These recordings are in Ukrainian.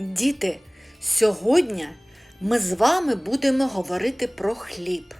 Діти, сьогодні ми з вами будемо говорити про хліб.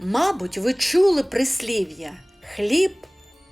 Мабуть, ви чули прислів'я хліб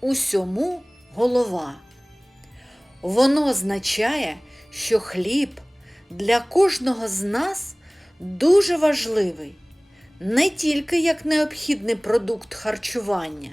усьому голова. Воно означає, що хліб для кожного з нас дуже важливий, не тільки як необхідний продукт харчування,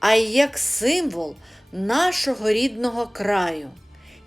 а й як символ нашого рідного краю,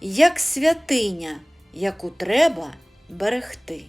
як святиня, яку треба берегти.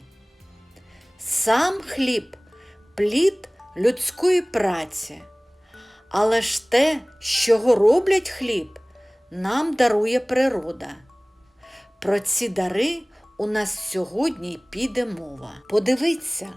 Сам хліб плід людської праці, але ж те, чого роблять хліб, нам дарує природа. Про ці дари у нас сьогодні піде мова. Подивіться,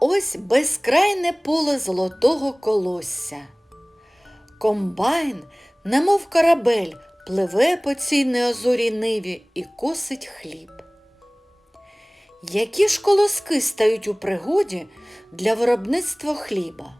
ось безкрайне поле золотого колосся. Комбайн, немов корабель, пливе по цій неозорій ниві і косить хліб. Які ж колоски стають у пригоді для виробництва хліба?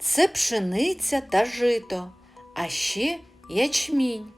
Це пшениця та жито, а ще ячмінь.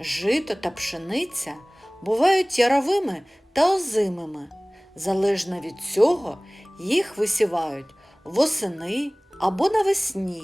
Жито та пшениця бувають яровими та озимими. Залежно від цього їх висівають восени або навесні.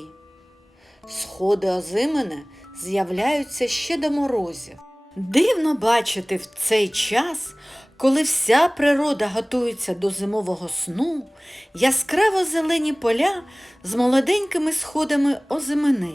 Сходи озимини з'являються ще до морозів. Дивно бачити в цей час, коли вся природа готується до зимового сну, яскраво зелені поля з молоденькими сходами озимини.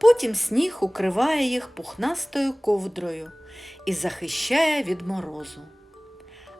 Потім сніг укриває їх пухнастою ковдрою і захищає від морозу.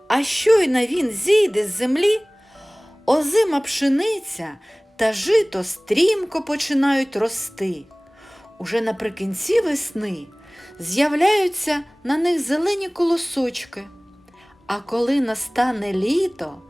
А щойно він зійде з землі, озима пшениця та жито стрімко починають рости. Уже наприкінці весни з'являються на них зелені колосочки. А коли настане літо,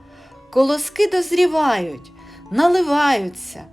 колоски дозрівають, наливаються,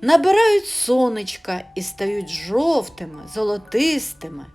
набирають сонечка і стають жовтими, золотистими.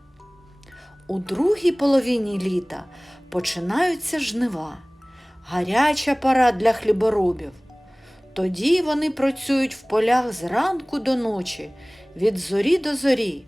У другій половині літа починаються жнива, гаряча пора для хліборобів. Тоді вони працюють в полях зранку до ночі, від зорі до зорі,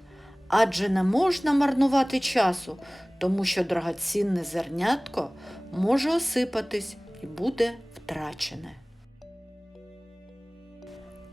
адже не можна марнувати часу, тому що драгоцінне зернятко може осипатись і буде втрачене.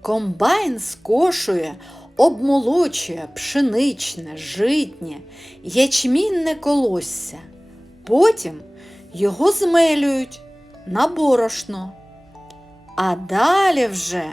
Комбайн скошує, обмолочує пшеничне, житнє, ячмінне колосся. Потім його змелюють на борошно. А далі вже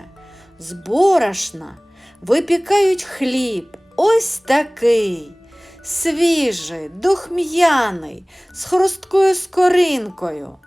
з борошна випікають хліб ось такий, свіжий, духм'яний, з хрусткою скоринкою.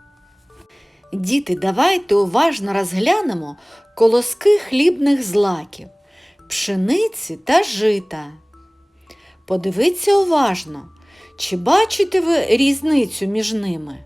Діти, давайте уважно розглянемо колоски хлібних злаків, пшениці та жита. Подивіться уважно, чи бачите ви різницю між ними?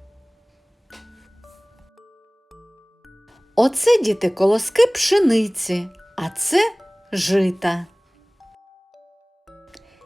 Оце діти колоски пшениці, а це жита.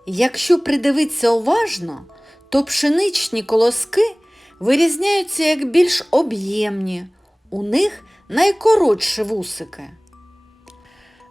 Якщо придивитися уважно, то пшеничні колоски вирізняються як більш об'ємні, у них найкоротші вусики.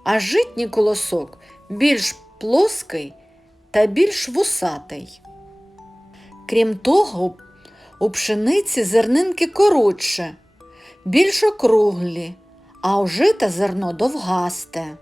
А житній колосок більш плоский та більш вусатий. Крім того, у пшениці зернинки коротше, більш округлі, а у жита зерно довгасте.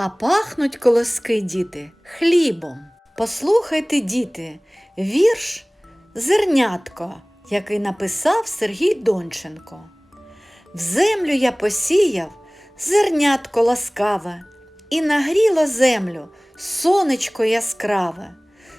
А пахнуть колоски, діти, хлібом. Послухайте, діти, вірш Зернятко, який написав Сергій Донченко. В землю я посіяв зернятко ласкаве, і нагріло землю сонечко яскраве.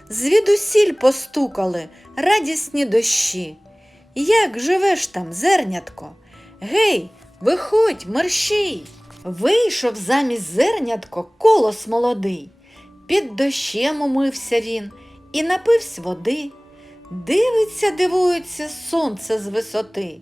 Звідусіль постукали радісні дощі. Як живеш там, зернятко? Гей, виходь, мерщій! Вийшов замість зернятко колос молодий. Під дощем умився він і напився води. Дивиться, дивується сонце з висоти.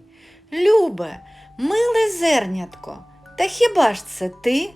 Любе, миле зернятко, та хіба ж це ти?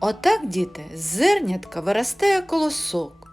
Отак, діти, з зернятка виростає колосок,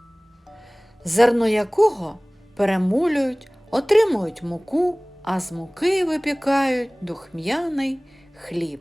зерно якого перемулюють, отримують муку, а з муки випікають духм'яний хліб.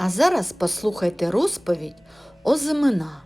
А зараз послухайте розповідь Озимина.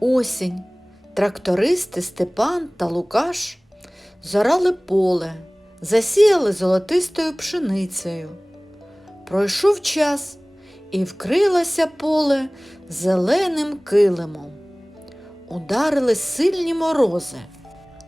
Осінь. Трактористи Степан та Лукаш зорали поле, засіяли золотистою пшеницею. Пройшов час, і вкрилося поле зеленим килимом. Ударили сильні морози.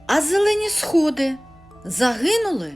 А зелені сходи загинули?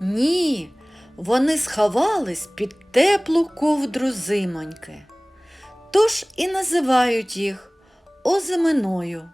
Ні, вони сховались під теплу ковдру зимоньки. Тож і називають їх озиминою.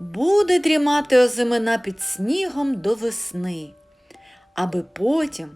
Буде дрімати озимина під снігом до весни, аби потім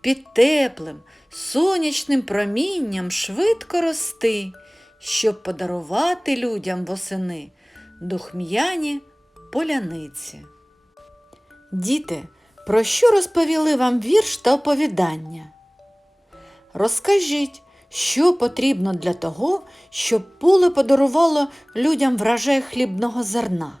під теплим сонячним промінням швидко рости, щоб подарувати людям восени духм'яні поляниці. Діти, про що розповіли вам вірш та оповідання? Розкажіть, що потрібно для того, щоб поле подарувало людям врожай хлібного зерна?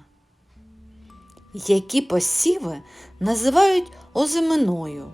Які посіви називають озиминою?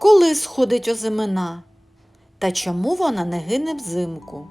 Коли сходить озимина? Та чому вона не гине взимку?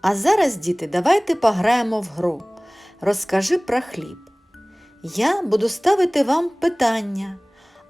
А зараз, діти, давайте пограємо в гру. Розкажи про хліб. Я буду ставити вам питання,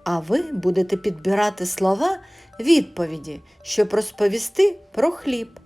а ви будете підбирати слова відповіді, щоб розповісти про хліб.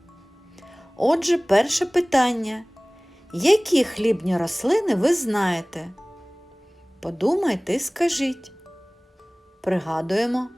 Отже, перше питання. Які хлібні рослини ви знаєте? Подумайте і скажіть. Пригадуємо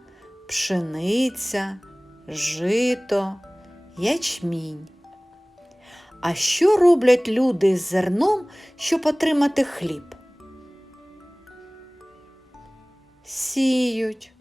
пшениця, жито, ячмінь. А що роблять люди з зерном, щоб отримати хліб? Сіють,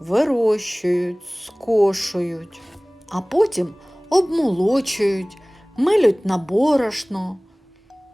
вирощують, скошують, а потім обмолочують, милють на борошно,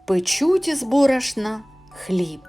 печуть із борошна хліб.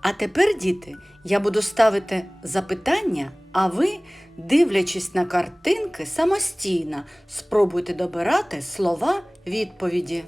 А тепер, діти, я буду ставити запитання, а ви, дивлячись на картинки, самостійно спробуйте добирати слова відповіді.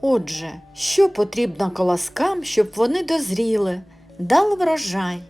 Отже, що потрібно колоскам, щоб вони дозріли, дали врожай?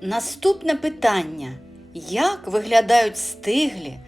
Наступне питання. Як виглядають стиглі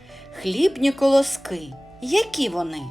хлібні колоски? Які вони?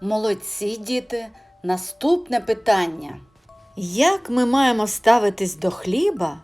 Молодці, діти. Наступне питання. Як ми маємо ставитись до хліба,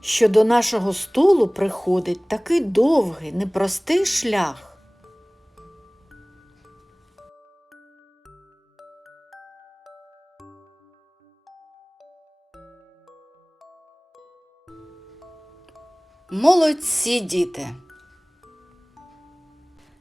що до нашого столу приходить такий довгий, непростий шлях? Молодці, діти.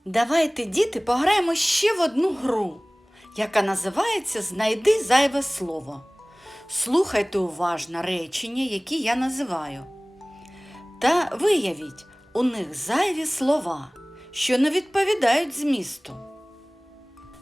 Давайте, діти, пограємо ще в одну гру, яка називається Знайди зайве слово. Слухайте уважно речення, які я називаю. Та виявіть у них зайві слова, що не відповідають змісту.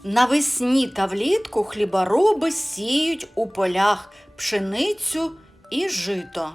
Навесні та влітку хлібороби сіють у полях пшеницю і жито.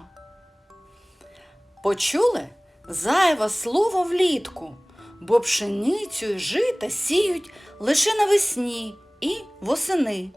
Почули зайве слово влітку, бо пшеницю і жита сіють лише навесні і восени.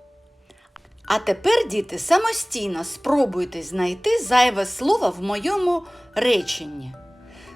А тепер, діти, самостійно спробуйте знайти зайве слово в моєму реченні.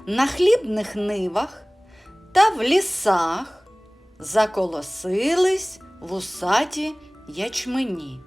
На хлібних нивах та в лісах заколосились вусаті ячмені.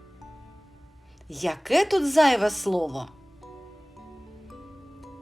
Яке тут зайве слово?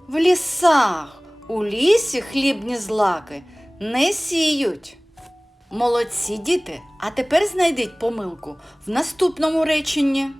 В лісах, у лісі хлібні злаки не сіють. Молодці діти, а тепер знайдіть помилку в наступному реченні.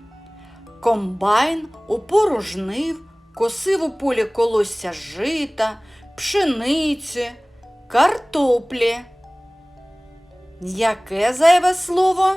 Комбайн у жнив, косив у полі колосся жита, пшениці, картоплі. Яке зайве слово?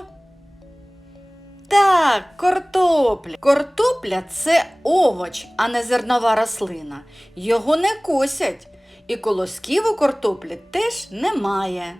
Так, картопля. Картопля це овоч, а не зернова рослина. Його не косять. І колосків у картоплі теж немає.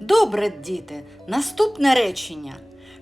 Добре, діти, наступне речення.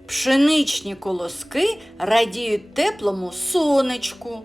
Пшеничні колоски радіють теплому сонечку,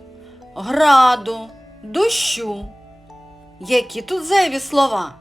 граду, дощу. Які тут зайві слова?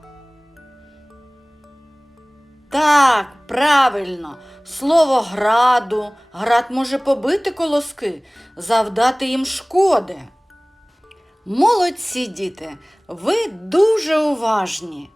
Так, правильно, слово граду. Град може побити колоски, завдати їм шкоди. Молодці, діти, ви дуже уважні.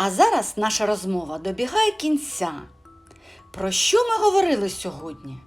А зараз наша розмова добігає кінця. Про що ми говорили сьогодні?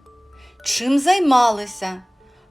Чим займалися?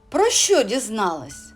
Про що дізнались?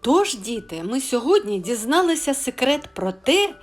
Тож, діти, ми сьогодні дізналися секрет про те,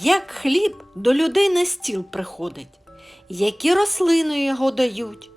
як хліб до людей на стіл приходить, які рослини його дають,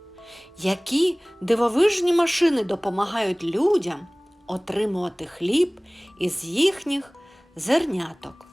які дивовижні машини допомагають людям отримувати хліб із їхніх зерняток.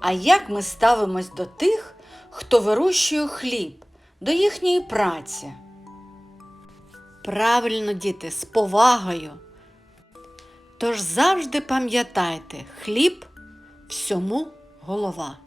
А як ми ставимось до тих, хто вирощує хліб, до їхньої праці? Правильно, діти, з повагою. Тож завжди пам'ятайте, хліб всьому голова.